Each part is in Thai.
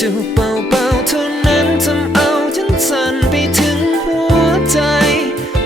จูบเบาๆเท่านั้นทำเอาฉันสั่นไปถึงหัวใจ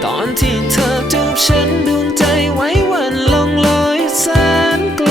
ตอนที่เธอจูบฉันดวงใจไว้วันลองลอยแสนไกล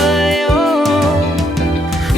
oh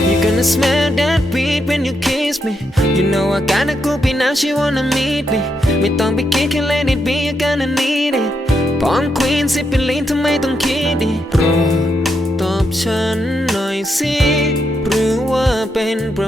You're gonna smell that weed when you kiss me You know I gotta go be now she wanna meet me ไม่ต้องไปคิดแค่ let it be you gonna need it พร้อม queen สิเป็นลีนทำ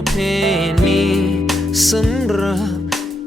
ประเพณีสำหรับ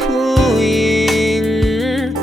ผู้หญิง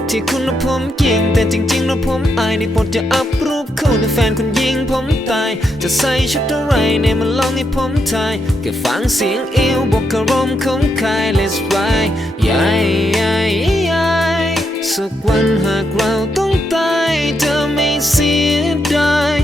ที่คุณและผมยิง แต่จริงๆแล้วผมอายในบทจะอัพรูปคู่ในแฟนคุณยิงผมตาย จะใส่ชุดอะไรเนี่ยมันลองให้ผมทายแค่ฟังเสียงเอวบวกคารมของใคร let's ride ยายยายยายสักวันหากเราต้องตายเธอไม่เสียดาย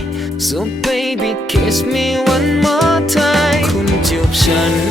so baby kiss me one more time คุณจูบฉัน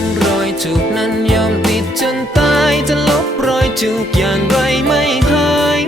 บรอยจูบอย่างไรไม่หาย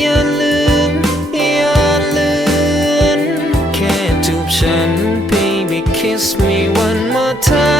อย่าลืมอย่าลืมแค่จูบฉัน baby kiss me one more time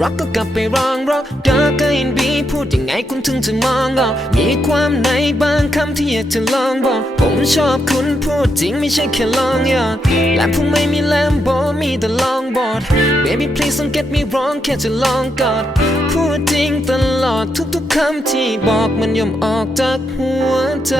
รักก็กลับไปร้องร็อกดาร์กอินบีพูดยังไงคุณถึงจะมองออกมีความในบางคำที่อยากจะลองบอก ผมชอบคุณพูดจริงไม่ใช่แค่ลองยอดและผมไม่มีแลมโบมีแต่ลองบอด baby please don't get me wrong แค่จะลองกอดพูดจริงตลอดทุกๆคำที่บอกมันย่อมออกจากหัวใจ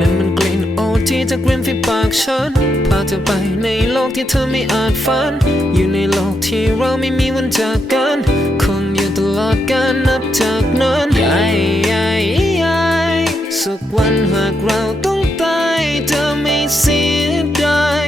นั่นมันกลิ่นโอที่จากริมฝีปากฉันาเธอไปในโลกที่เธอไม่อาจฝัน อยู่ในโลกที่เราไม่มีวันจากกันคงอยู่ตลอดกาลนับจากนั้นยายยายยายสักวันหากเราต้องตายเธอไม่เสียดาย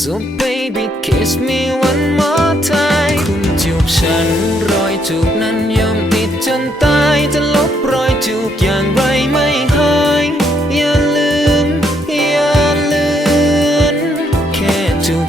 so baby kiss me one more time คุณจูบฉันรอยจูบนั้นยอมติดจนตายจะลบรอยจูบอย่าง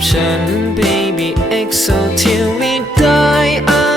ฉัน baby exo till we die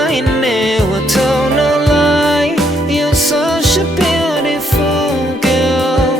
I never told no lie you're such a beautiful girl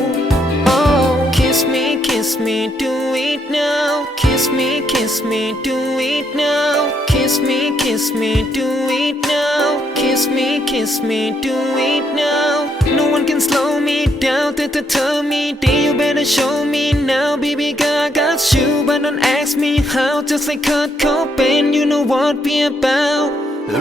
oh kiss me kiss me do it now kiss me kiss me do it now kiss me kiss me do it now kiss me kiss me do it now no one can slow me down แต่ถ้าเธอมีดี you better show me now baby girl I got You but don't ask me how just like Kurt Cobain you know what we about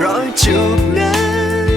รอยจูบนั้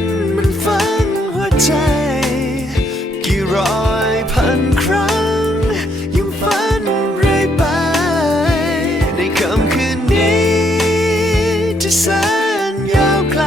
นมันฝังหัวใจ กี่ร้อยพันครั้งยังฝันเรื่อยไป ในคำคืนนี้ที่แสนยาวไกล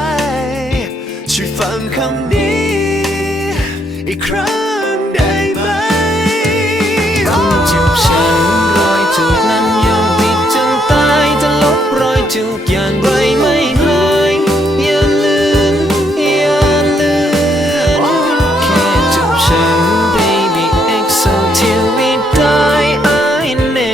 ช่วยฟังคำนี้อีกครั้ง